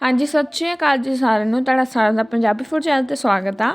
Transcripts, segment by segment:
ਹਾਂਜੀ, ਸਤਿ ਸ਼੍ਰੀ ਅਕਾਲ ਜੀ ਸਾਰਿਆਂ ਨੂੰ। ਤੁਹਾਡਾ ਸਾਰਿਆਂ ਦਾ ਪੰਜਾਬੀ ਫੂਡ ਚੈਨਲ ਤੇ ਸਵਾਗਤ ਆ।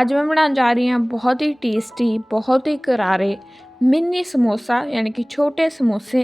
ਅੱਜ ਮੈਂ ਬਣਾਉਣ ਜਾ ਰਹੀ ਹਾਂ ਬਹੁਤ ਹੀ ਟੇਸਟੀ ਬਹੁਤ ਹੀ ਕਰਾਰੇ ਮਿੰਨੀ ਸਮੋਸਾ, ਯਾਨੀ ਕਿ ਛੋਟੇ ਸਮੋਸੇ,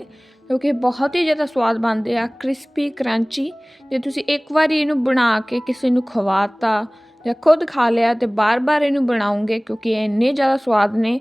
ਜੋ ਕਿ ਬਹੁਤ ਹੀ ਜ਼ਿਆਦਾ ਸਵਾਦ ਬਣਦੇ ਆ ਕ੍ਰਿਸਪੀ ਕਰੰਚੀ ਜੇ ਤੁਸੀਂ ਇੱਕ ਵਾਰੀ ਇਹਨੂੰ ਬਣਾ ਕੇ ਕਿਸੇ ਨੂੰ ਖਵਾਤਾ ਜਾਂ ਖੁਦ ਖਾ ਲਿਆ ਤੇ ਬਾਰ-ਬਾਰ ਇਹਨੂੰ ਬਣਾਉਂਗੇ ਕਿਉਂਕਿ ਇਹ ਇੰਨੇ ਜ਼ਿਆਦਾ ਸਵਾਦ ਨੇ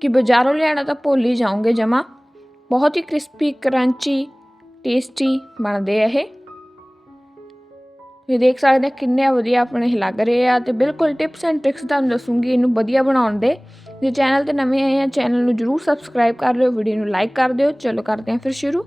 ਕਿ ਬਾਜ਼ਾਰੋਂ ਲਿਆਣਾ ਤਾਂ ਭੁੱਲ ਹੀ ਜਾਓਗੇ ਜਮਾ। ਬਹੁਤ ਹੀ ਕ੍ਰਿਸਪੀ ਕਰੰਚੀ ਟੇਸਟੀ ਬਣਦੇ ਆ ਇਹ। ਇਹ ਦੇਖ ਸਕਦੇ ਆ ਕਿੰਨੇ ਵਧੀਆ ਆਪਣੇ ਲੱਗ ਰਹੇ ਆ ਤੇ ਬਿਲਕੁਲ ਟਿਪਸ ਐਂਡ ਟ੍ਰਿਕਸ ਤੁਹਾਨੂੰ ਦੱਸੂਗੀ ਇਹਨੂੰ ਵਧੀਆ ਬਣਾਉਣ ਦੇ। ਜੇ ਚੈਨਲ ਤੇ ਨਵੇਂ ਆਏ ਆ ਚੈਨਲ ਨੂੰ ਜਰੂਰ ਸਬਸਕ੍ਰਾਈਬ ਕਰ ਲਿਓ ਵੀਡੀਓ ਨੂੰ ਲਾਈਕ ਕਰ ਦਿਓ। ਚਲੋ ਕਰਦੇ ਹਾਂ ਫਿਰ ਸ਼ੁਰੂ।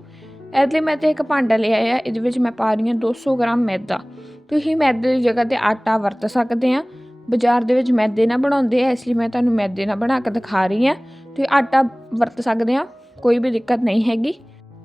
ਇਹਦੇ ਲਈ ਮੈਂ ਤੇ ਇੱਕ ਭਾਂਡਾ ਲਿਆ ਆ ਇਹਦੇ ਵਿੱਚ ਮੈਂ ਪਾ ਰਹੀ ਹਾਂ 200 ਗ੍ਰਾਮ ਮੈਦਾ। ਤੁਸੀਂ ਮੈਦੇ ਦੀ ਜਗ੍ਹਾ ਤੇ ਆਟਾ ਵਰਤ ਸਕਦੇ ਆ। ਬਾਜ਼ਾਰ ਦੇ ਵਿੱਚ ਮੈਦੇ ਨਾਲ ਬਣਾਉਂਦੇ ਆ, ਇਸ ਲਈ ਮੈਂ ਤੁਹਾਨੂੰ ਮੈਦੇ ਨਾਲ ਬਣਾ ਕੇ ਦਿਖਾ ਰਹੀ ਆ ਤੁਸੀਂ ਆਟਾ ਵਰਤ ਸਕਦੇ ਆ, ਕੋਈ ਵੀ ਦਿੱਕਤ ਨਹੀਂ ਹੈਗੀ।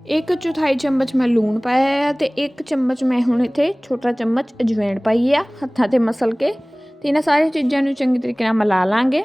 ਇੱਕ ਚੌਥਾਈ ਚਮਚ ਮੈਂ ਲੂਣ ਪਾਇਆ ਆ ਤੇ ਇੱਕ ਚਮਚ ਮੈਂ ਹੁਣ ਇੱਥੇ ਛੋਟਾ ਚਮਚ ਅਜਵਾਇਣ ਪਾਈ ਆ, ਹੱਥਾਂ ਤੇ ਮਸਲ ਕੇ। ਤੇ ਇਹਨਾਂ ਸਾਰੀਆਂ ਚੀਜ਼ਾਂ ਨੂੰ ਚੰਗੀ ਤਰੀਕੇ ਨਾਲ ਮਿਲਾ ਲਾਂਗੇ।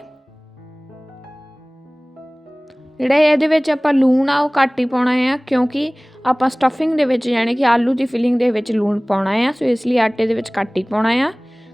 ਜਿਹੜਾ ਇਹਦੇ ਵਿੱਚ ਆਪਾਂ ਲੂਣ ਆ, ਉਹ ਘੱਟ ਹੀ ਪਾਉਣਾ ਆ, ਕਿਉਂਕਿ ਆਪਾਂ ਸਟਫਿੰਗ ਦੇ ਵਿੱਚ ਯਾਨੀ ਕਿ ਆਲੂ ਦੀ ਫਿਲਿੰਗ ਦੇ ਵਿੱਚ ਲੂਣ ਪਾਉਣਾ ਆ, ਸੋ ਇਸ ਲਈ ਆਟੇ ਦੇ ਵਿੱਚ ਘੱਟ ਹੀ ਪਾਉਣਾ ਆ।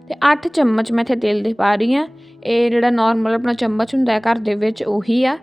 ਤੇ 8 ਚਮਚ ਮੈਂ ਇੱਥੇ ਤੇਲ ਦੇ ਪਾ ਰਹੀ ਆ। ਇਹ ਜਿਹੜਾ ਨਾਰਮਲ ਆਪਣਾ ਚਮਚ ਹੁੰਦਾ ਹੈ ਘਰ ਦੇ ਵਿੱਚ, ਉਹੀ ਆ।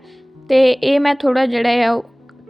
ਤੇ ਇਹ ਮੈਂ ਥੋੜਾ ਜਿਹੜਾ ਆ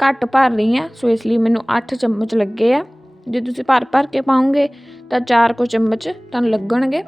ਘੱਟ ਭਰ ਰਹੀ ਹਾਂ, ਸੋ ਇਸ ਲਈ ਮੈਨੂੰ 8 ਚਮਚ ਲੱਗੇ ਆ। ਜੇ ਤੁਸੀਂ ਭਰ ਭਰ ਕੇ ਪਾਉਂਗੇ ਤਾਂ 4 ਕੋ ਚਮਚ ਤੁਹਾਨੂੰ ਲੱਗਣਗੇ।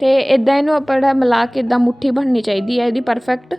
ਤੇ ਇਦਾਂ ਇਹਨੂੰ ਆਪਾਂ ਜਿਹੜਾ ਮਿਲਾ ਕੇ ਇਦਾਂ ਮੁੱਠੀ ਬਣਨੀ ਚਾਹੀਦੀ ਹੈ, ਇਹਦੀ ਪਰਫੈਕਟ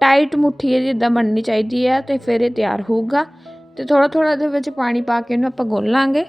ਟਾਈਟ ਮੁੱਠੀ ਇਹਦੀ ਇਦਾਂ ਬਣਨੀ ਚਾਹੀਦੀ ਹੈ ਤੇ ਫਿਰ ਇਹ ਤਿਆਰ ਹੋਊਗਾ। ਤੇ ਥੋੜਾ ਥੋੜਾ ਇਹਦੇ ਵਿੱਚ ਪਾਣੀ ਪਾ ਕੇ ਇਹਨੂੰ ਆਪਾਂ ਗੁੰਨ ਲਾਂਗੇ।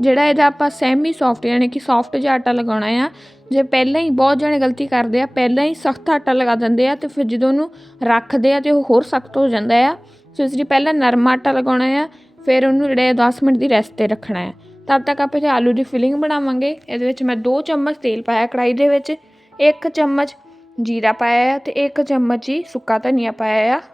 ਜਿਹੜਾ ਇਹਦਾ ਆਪਾਂ ਸੈਮੀ ਸੌਫਟ ਯਾਨੀ ਕਿ ਸੌਫਟ ਜਿਹਾ ਆਟਾ ਲਗਾਉਣਾ ਆ ਜੇ ਪਹਿਲਾਂ ਹੀ ਬਹੁਤ ਜਣੇ ਗਲਤੀ ਕਰਦੇ ਆ, ਪਹਿਲਾਂ ਹੀ ਸਖਤ ਆਟਾ ਲਗਾ ਦਿੰਦੇ ਆ ਤੇ ਫਿਰ ਜਦੋਂ ਉਹਨੂੰ ਰੱਖਦੇ ਆ ਤੇ ਉਹ ਹੋਰ ਸਖਤ ਹੋ ਜਾਂਦਾ ਆ। ਸੋ ਇਸ ਲਈ ਪਹਿਲਾਂ ਨਰਮ ਆਟਾ ਲਗਾਉਣਾ ਆ, ਫਿਰ ਉਹਨੂੰ ਜਿਹੜੇ 10 ਮਿੰਟ ਦੀ ਰੈਸਟ ਤੇ ਰੱਖਣਾ ਆ। ਤਦ ਤੱਕ ਆਪਾਂ ਇਹ ਆਲੂ ਦੀ ਫਿਲਿੰਗ ਬਣਾਵਾਂਗੇ। ਇਹਦੇ ਵਿੱਚ ਮੈਂ 2 ਚਮਚ ਤੇਲ ਪਾਇਆ ਕੜਾਈ ਦੇ ਵਿੱਚ 1 ਚਮਚ ਜੀਰਾ ਪਾਇਆ ਆ ਤੇ 1 ਚਮਚ ਹੀ ਸੁੱਕਾ ਧਨੀਆ ਪਾਇਆ ਆ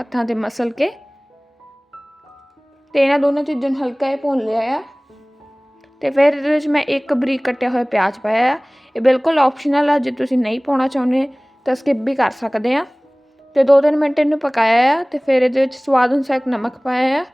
ਹੱਥਾਂ ਤੇ ਮਸਲ ਕੇ। ਤੇ ਇਹਨਾਂ ਦੋਨਾਂ ਚੀਜ਼ਾਂ ਨੂੰ ਹਲਕਾ ਜਿਹਾ ਭੁੰਨ ਲਿਆ ਆ। ਅਤੇ ਫਿਰ ਇਹਦੇ ਵਿੱਚ ਮੈਂ ਇੱਕ ਬਰੀਕ ਕੱਟਿਆ ਹੋਇਆ ਪਿਆਜ਼ ਪਾਇਆ ਆ। ਇਹ ਬਿਲਕੁਲ ਆਪਸ਼ਨਲ ਆ, ਜੇ ਤੁਸੀਂ ਨਹੀਂ ਪਾਉਣਾ ਚਾਹੁੰਦੇ ਤਾਂ ਸਕਿਪ ਵੀ ਕਰ ਸਕਦੇ ਆ। ਅਤੇ ਦੋ ਤਿੰਨ ਮਿੰਟ ਇਹਨੂੰ ਪਕਾਇਆ ਆ ਅਤੇ ਫਿਰ ਇਹਦੇ ਵਿੱਚ ਸਵਾਦ ਅਨੁਸਾਰ ਨਮਕ ਪਾਇਆ ਆ।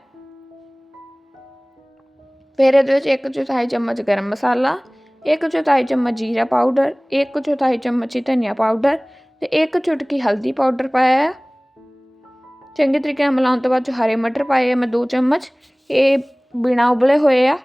ਫਿਰ ਇਹਦੇ ਵਿੱਚ ਇੱਕ ਚੌਥਾਈ ਚਮਚ ਗਰਮ ਮਸਾਲਾ, ਇੱਕ ਚੌਥਾਈ ਚਮਚ ਜੀਰਾ ਪਾਊਡਰ, ਇੱਕ ਚੌਥਾਈ ਚਮਚ ਧਨੀਆ ਪਾਊਡਰ ਤੇ ਇੱਕ ਚੁਟਕੀ ਹਲਦੀ ਪਾਊਡਰ ਪਾਇਆ ਆ। ਚੰਗੇ ਤਰੀਕੇ ਨਾਲ ਮਿਲਾਉਣ ਤੋਂ ਬਾਅਦ ਜੋ ਹਰੇ ਮਟਰ ਪਾਏ ਆ, ਮੈਂ 2 ਚਮਚ, ਇਹ ਬਿਨਾ ਉਬਲੇ ਹੋਏ ਆ।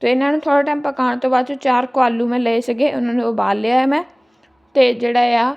ਅਤੇ ਇਹਨਾਂ ਨੂੰ ਥੋੜ੍ਹਾ ਟਾਈਮ ਪਕਾਉਣ ਤੋਂ ਬਾਅਦ 'ਚੋਂ ਚਾਰ ਕੁ ਆਲੂ ਮੈਂ ਲਏ ਸੀਗੇ, ਉਹਨਾਂ ਨੂੰ ਉਬਾਲ ਲਿਆ ਮੈਂ ਅਤੇ ਜਿਹੜਾ ਆ,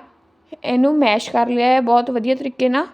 ਇਹਨੂੰ ਮੈਸ਼ ਕਰ ਲਿਆ ਹੈ ਬਹੁਤ ਵਧੀਆ ਤਰੀਕੇ ਨਾਲ।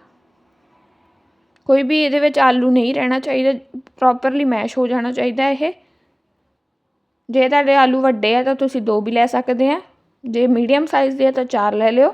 ਕੋਈ ਵੀ ਇਹਦੇ ਵਿੱਚ ਆਲੂ ਨਹੀਂ ਰਹਿਣਾ ਚਾਹੀਦਾ ਪ੍ਰੋਪਰਲੀ ਮੈਸ਼ ਹੋ ਜਾਣਾ ਚਾਹੀਦਾ ਇਹ। ਜੇ ਤੁਹਾਡੇ ਆਲੂ ਵੱਡੇ ਆ ਤਾਂ ਤੁਸੀਂ ਦੋ ਵੀ ਲੈ ਸਕਦੇ ਆ, ਜੇ ਮੀਡੀਅਮ ਸਾਈਜ਼ ਦੇ ਆ ਤਾਂ ਚਾਰ ਲੈ ਲਿਓ।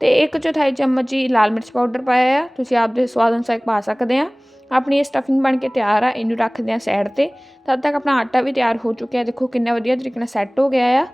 ਤੇ ਇੱਕ ਚੌਥਾਈ ਚਮਚ ਹੀ ਲਾਲ ਮਿਰਚ ਪਾਊਡਰ ਪਾਇਆ ਆ, ਤੁਸੀਂ ਆਪਦੇ ਸਵਾਦ ਅਨੁਸਾਰ ਪਾ ਸਕਦੇ ਆ। ਆਪਣੀ ਇਹ ਸਟਫਿੰਗ ਬਣ ਕੇ ਤਿਆਰ ਆ, ਇਹਨੂੰ ਰੱਖਦੇ ਆ ਸਾਈਡ ਤੇ। ਤਦ ਤੱਕ ਆਪਣਾ ਆਟਾ ਵੀ ਤਿਆਰ ਹੋ ਚੁੱਕਿਆ ਦੇਖੋ ਕਿੰਨਾ ਵਧੀਆ ਤਰੀਕੇ ਨਾਲ ਸੈੱਟ ਹੋ ਗਿਆ ਆ।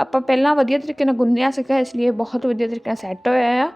ਆਪਾਂ ਪਹਿਲਾਂ ਵਧੀਆ ਤਰੀਕੇ ਨਾਲ ਗੁੰਨਿਆ ਸੀਗਾ, ਇਸ ਲਈ ਬਹੁਤ ਵਧੀਆ ਤਰੀਕੇ ਨਾਲ ਸੈੱਟ ਹੋਇਆ ਆ।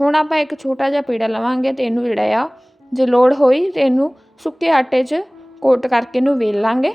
ਹੁਣ ਆਪਾਂ ਇੱਕ ਛੋਟਾ ਜਿਹਾ ਪੇੜਾ ਲਵਾਂਗੇ ਤੇ ਇਹਨੂੰ ਜਿਹੜਾ ਆ, ਜੇ ਲੋੜ ਹੋਈ ਤੇ ਇਹਨੂੰ ਸੁੱਕੇ ਆਟੇ 'ਚ ਕੋਟ ਕਰਕੇ ਇਹਨੂੰ ਵੇਲ ਲਾਂਗੇ।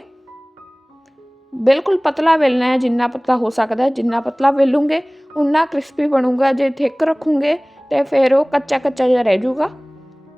ਬਿਲਕੁਲ ਪਤਲਾ ਵੇਲਣਾ ਹੈ ਜਿੰਨਾ ਪਤਲਾ ਹੋ ਸਕਦਾ ਹੈ ਜਿੰਨਾ ਪਤਲਾ ਵੇਲੂਗੇ, ਉਨਾ ਕ੍ਰਿਸਪੀ ਬਣੂਗਾ। ਜੇ ਥਿਕ ਰੱਖੂਗੇ ਤੇ ਫਿਰ ਉਹ ਕੱਚਾ ਕੱਚਾ ਜਿਹਾ ਰਹਿ ਜਾਊਗਾ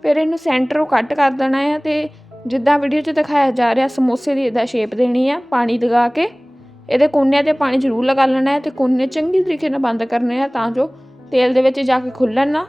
ਫਿਰ ਇਹਨੂੰ ਸੈਂਟਰੋਂ ਕੱਟ ਕਰ ਦੇਣਾ ਹੈ ਤੇ ਜਿੱਦਾਂ ਵੀਡੀਓ 'ਚ ਦਿਖਾਇਆ ਜਾ ਰਿਹਾ, ਸਮੋਸੇ ਦੀ ਇਦਾਂ ਸ਼ੇਪ ਦੇਣੀ ਆ, ਪਾਣੀ ਲਗਾ ਕੇ। ਇਹਦੇ ਕੋਨਿਆਂ ਤੇ ਪਾਣੀ ਜ਼ਰੂਰ ਲਗਾ ਲੈਣਾ ਹੈ ਤੇ ਕੋਨੇ ਚੰਗੀ ਤਰੀਕੇ ਨਾਲ ਬੰਦ ਕਰਨੇ ਆ ਤਾਂ ਜੋ ਤੇਲ ਦੇ ਵਿੱਚ ਜਾ ਕੇ ਖੁੱਲਣ ਨਾ।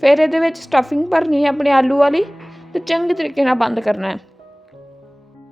ਫਿਰ ਇਹਦੇ ਵਿੱਚ ਸਟਫਿੰਗ ਭਰਨੀ ਹੈ ਆਪਣੇ ਆਲੂ ਵਾਲੀ ਤੇ ਚੰਗੇ ਤਰੀਕੇ ਨਾਲ ਬੰਦ ਕਰਨਾ ਹੈ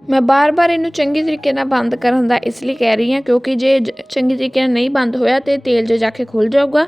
ਮੈਂ ਬਾਰ-ਬਾਰ ਇਹਨੂੰ ਚੰਗੀ ਤਰੀਕੇ ਨਾਲ ਬੰਦ ਕਰਨ ਦਾ ਇਸ ਲਈ ਕਹਿ ਰਹੀ ਹਾਂ ਕਿਉਂਕਿ ਜੇ ਚੰਗੀ ਤਰੀਕੇ ਨਾਲ ਨਹੀਂ ਬੰਦ ਹੋਇਆ ਤੇ ਤੇਲ 'ਚ ਜਾ ਕੇ ਖੁੱਲ ਜਾਊਗਾ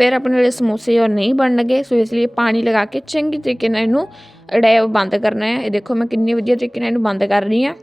ਫਿਰ ਆਪਣੇ ਜਿਹੜੇ ਸਮੋਸੇ ਉਹ ਨਹੀਂ ਬਣਨਗੇ ਸੋ ਇਸ ਲਈ ਪਾਣੀ ਲਗਾ ਕੇ ਚੰਗੀ ਤਰੀਕੇ ਨਾਲ ਇਹਨੂੰ ਜਿਹੜਾ ਬੰਦ ਕਰਨਾ ਹੈ। ਇਹ ਦੇਖੋ ਮੈਂ ਕਿੰਨੀ ਵਧੀਆ ਤਰੀਕੇ ਨਾਲ ਇਹਨੂੰ ਬੰਦ ਕਰ ਰਹੀ ਹਾਂ।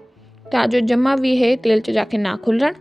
ਤਾਂ ਜੋ ਜਮਾ ਵੀ ਇਹ ਤੇਲ 'ਚ ਜਾ ਕੇ ਨਾ ਖੁੱਲਣ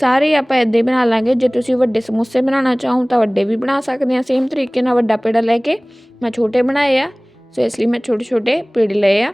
ਸਾਰੇ ਆਪਾਂ ਇਦਾਂ ਹੀ ਬਣਾ ਲਾਂਗੇ। ਜੇ ਤੁਸੀਂ ਵੱਡੇ ਸਮੋਸੇ ਬਣਾਉਣਾ ਚਾਹੋ ਤਾਂ ਵੱਡੇ ਵੀ ਬਣਾ ਸਕਦੇ ਆ ਸੇਮ ਤਰੀਕੇ ਨਾਲ ਵੱਡਾ ਪੇੜਾ ਲੈ ਕੇ ਮੈਂ ਛੋਟੇ ਬਣਾਏ ਆ। ਸੋ ਇਸ ਲਈ ਮੈਂ ਛੋਟੇ ਛੋਟੇ ਪੇੜੇ ਲਏ ਆ।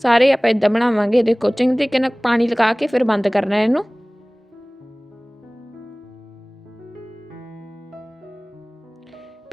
ਸਾਰੇ ਆਪਾਂ ਇਦਾਂ ਬਣਾਵਾਂਗੇ। ਦੇਖੋ ਚੰਗੀ ਤਰੀਕੇ ਨਾਲ ਪਾਣੀ ਲਗਾ ਕੇ ਫਿਰ ਬੰਦ ਕਰਨਾ ਇਹਨੂੰ।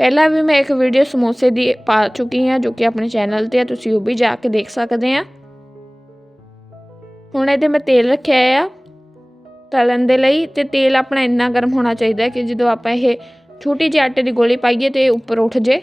ਪਹਿਲਾਂ ਵੀ ਮੈਂ ਇੱਕ ਵੀਡੀਓ ਸਮੋਸੇ ਦੀ ਪਾ ਚੁੱਕੀ ਹਾਂ, ਜੋ ਕਿ ਆਪਣੇ ਚੈਨਲ ਤੇ ਆ, ਤੁਸੀਂ ਉਹ ਵੀ ਜਾ ਕੇ ਦੇਖ ਸਕਦੇ ਆ। ਹੁਣ ਇਹਦੇ ਮੈਂ ਤੇਲ ਰੱਖਿਆ ਆ ਤਲਣ ਦੇ ਲਈ, ਤੇ ਤੇਲ ਆਪਣਾ ਇੰਨਾ ਗਰਮ ਹੋਣਾ ਚਾਹੀਦਾ ਕਿ ਜਦੋਂ ਆਪਾਂ ਇਹ ਛੋਟੀ ਜਿਹੀ ਆਟੇ ਦੀ ਗੋਲੀ ਪਾਈਏ ਤੇ ਉੱਪਰ ਉੱਠ ਜੇ।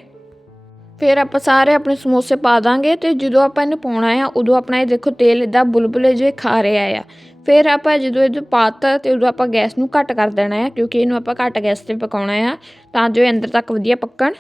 ਫਿਰ ਆਪਾਂ ਸਾਰੇ ਆਪਣੇ ਸਮੋਸੇ ਪਾ ਦਾਂਗੇ ਤੇ ਜਦੋਂ ਆਪਾਂ ਇਹਨੂੰ ਪਾਉਣਾ ਆ, ਉਦੋਂ ਆਪਣਾ ਇਹ ਦੇਖੋ ਤੇਲ ਇਦਾਂ ਬੁਲਬੁਲੇ ਜਿਹੇ ਖਾ ਰਿਹਾ ਆ। ਫਿਰ ਆਪਾਂ ਜਦੋਂ ਇਹ ਪਾਤਾ ਤੇ ਉਦੋਂ ਆਪਾਂ ਗੈਸ ਨੂੰ ਘੱਟ ਕਰ ਦੇਣਾ ਆ, ਕਿਉਂਕਿ ਇਹਨੂੰ ਆਪਾਂ ਘੱਟ ਗੈਸ ਤੇ ਪਕਾਉਣਾ ਆ, ਤਾਂ ਜੋ ਇਹ ਅੰਦਰ ਤੱਕ ਵਧੀਆ ਪੱਕਣ।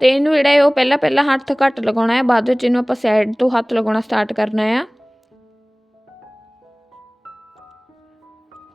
ਤੇ ਇਹਨੂੰ ਜਿਹੜਾ ਹੈ ਉਹ ਪਹਿਲਾਂ ਪਹਿਲਾਂ ਹੱਥ ਘੱਟ ਲਗਾਉਣਾ ਹੈ ਬਾਅਦ ਵਿੱਚ ਇਹਨੂੰ ਆਪਾਂ ਸਾਈਡ ਤੋਂ ਹੱਥ ਲਗਾਉਣਾ ਸਟਾਰਟ ਕਰਨਾ ਆ।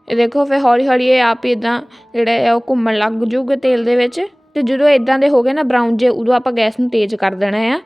ਇਹ ਦੇਖੋ ਫਿਰ ਹੌਲੀ ਹੌਲੀ ਇਹ ਆਪ ਹੀ ਇਦਾਂ ਜਿਹੜਾ ਹੈ ਉਹ ਘੁੰਮਣ ਲੱਗ ਜੂਗਾ ਤੇਲ ਦੇ ਵਿੱਚ। ਤੇ ਜਦੋਂ ਇਦਾਂ ਦੇ ਹੋ ਗਏ ਨਾ ਬਰਾਊਨ ਜੇ, ਉਦੋਂ ਆਪਾਂ ਗੈਸ ਨੂੰ ਤੇਜ਼ ਕਰ ਦੇਣਾ ਆ।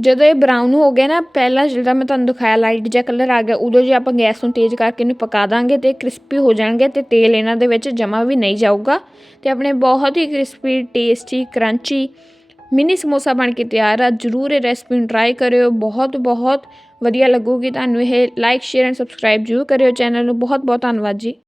ਜਦੋਂ ਇਹ ਬਰਾਊਨ ਹੋ ਗਿਆ ਨਾ, ਪਹਿਲਾਂ ਜਿਹੜਾ ਮੈਂ ਤੁਹਾਨੂੰ ਦਿਖਾਇਆ ਲਾਈਟ ਜਿਹਾ ਕਲਰ ਆ ਗਿਆ, ਉਦੋਂ ਜੇ ਆਪਾਂ ਗੈਸ ਨੂੰ ਤੇਜ਼ ਕਰਕੇ ਇਹਨੂੰ ਪਕਾ ਦਾਂਗੇ ਤੇ ਕ੍ਰਿਸਪੀ ਹੋ ਜਾਣਗੇ ਤੇ ਤੇਲ ਇਹਨਾਂ ਦੇ ਵਿੱਚ ਜਮਾ ਵੀ ਨਹੀਂ ਜਾਊਗਾ। ਤੇ ਆਪਣੇ ਬਹੁਤ ਹੀ crispy tasty crunchy mini samosa ਬਣ ਕੇ ਤਿਆਰ ਆ। ਜਰੂਰ ਇਹ ਰੈਸਪੀ ਨੂੰ ਟਰਾਈ ਕਰਿਓ। ਬਹੁਤ ਬਹੁਤ ਵਧੀਆ ਲੱਗੂਗੀ। ਤੁਹਾਨੂੰ ਇਹ ਲਾਈਕ ਸ਼ੇਅਰ ਐਂਡ ਸਬਸਕ੍ਰਾਈਬ ਜਰੂਰ ਕਰਿਓ ਚੈਨਲ ਨੂੰ। ਬਹੁਤ ਬਹੁਤ ਧੰਨਵਾਦ ਜੀ।